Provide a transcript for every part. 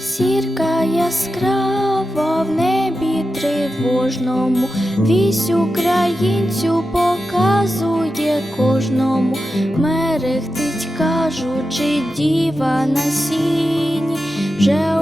Сірка яскрава в небі тривожному, вісь українцю показує кожному, мерехтить, кажучи, діва на сіні, вже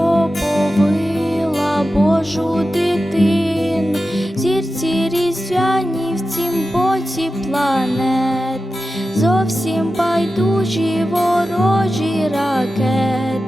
зовсім байдужі ворожі ракет.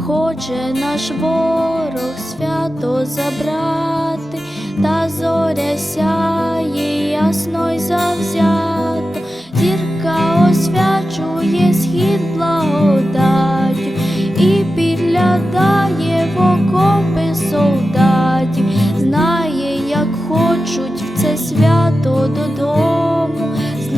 Хоче наш ворог свято забрати, та зоря сяє ясно й завзято,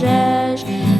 Вже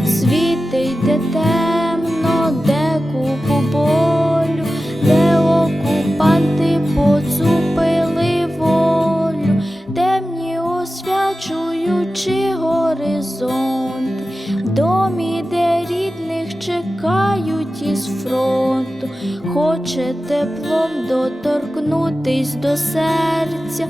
світить, де темно, де купу болю, де окупанти поцупили волю, темні освячуючи горизонт, в домі, де рідних чекають із фронту, хоче теплом доторкнутись до серця,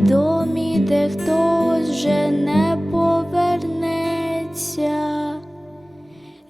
в домі, де хтось вже не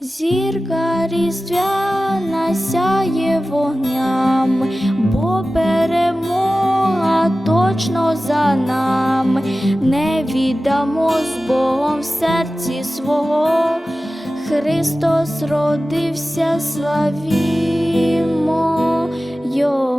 Зірка різдвяна сяє вогнями, бо перемога точно за нами, не віддамо з Богом в серці свого, Христос родився, славімо Його.